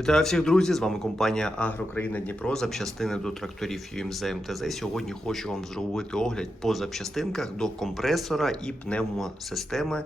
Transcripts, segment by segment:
Вітаю всіх друзі! З вами компанія Агрокраїна Дніпро. Запчастини до тракторів UMZ МТЗ. Сьогодні хочу вам зробити огляд по запчастинках до компресора і пневмосистеми.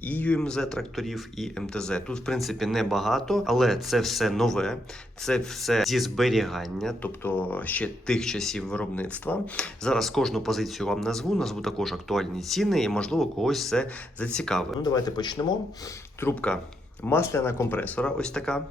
І UMZ тракторів, і МТЗ. Тут, в принципі, небагато, але це все нове, це все зі зберігання, тобто ще тих часів виробництва. Зараз кожну позицію вам назву, назву також актуальні ціни, і можливо когось це зацікавить. Ну, давайте почнемо. Трубка масляна компресора, ось така.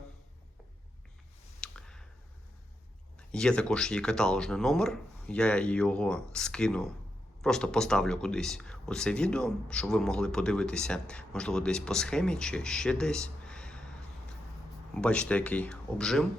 Є також її каталожний номер. Я його скину, просто поставлю кудись у це відео, щоб ви могли подивитися, можливо, десь по схемі чи ще десь. Бачите, який обжим.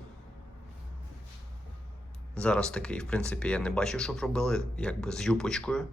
Зараз такий, в принципі, я не бачив, щоб робили, якби з юпочкою.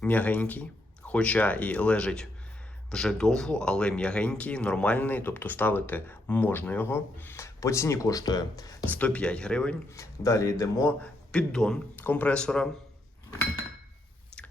М'ягенький, хоча і лежить вже довго, але м'ягенький, нормальний, тобто ставити можна його. По ціні коштує 105 гривень. Далі йдемо піддон компресора.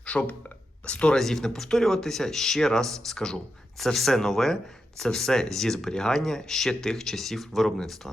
Щоб 100 разів не повторюватися, ще раз скажу: це все нове, це все зі зберігання ще тих часів виробництва.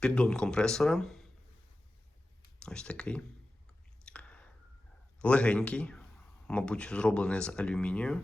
Піддон компресора. Ось такий. Легенький, мабуть, зроблений з алюмінію.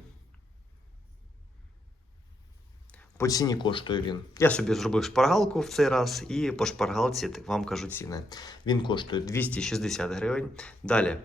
По ціні коштує він. Я собі зробив шпаргалку в цей раз і по шпаргалці вам кажу ціни. Він коштує 260 гривень. Далі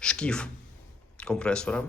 шкіф компресора.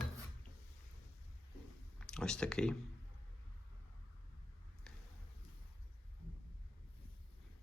Ось такий.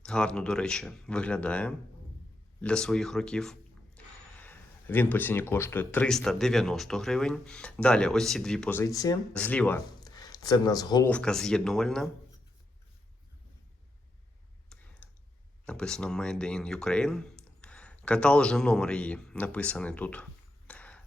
Гарно, до речі, виглядає для своїх років. Він по ціні коштує 390 гривень. Далі ось ці дві позиції. Зліва це в нас головка з'єднувальна. Написано Made in Ukraine. Каталожний номер її написаний тут.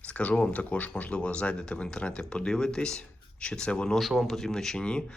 Скажу вам також, можливо, зайдете в інтернет і подивитесь, чи це воно, що вам потрібно, чи ні.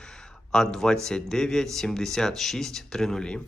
А29 76 30.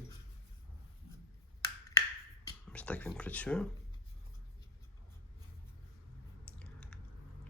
Ось так він працює.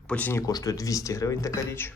По ціні коштує 200 гривень така річ.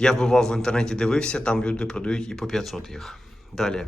Я бував в інтернеті, дивився, там люди продають і по 500 їх. Далі.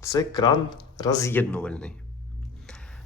Це кран роз'єднувальний.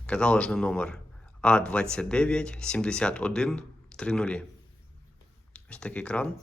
Каталожний номер А29 71 30. Ось такий кран.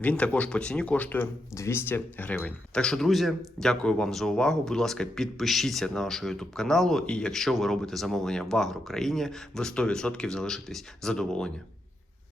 Він також по ціні коштує 200 гривень. Так що, друзі, дякую вам за увагу. Будь ласка, підпишіться на наш YouTube каналу. І якщо ви робите замовлення в Агрокраїні, ви 100% залишитесь задоволені.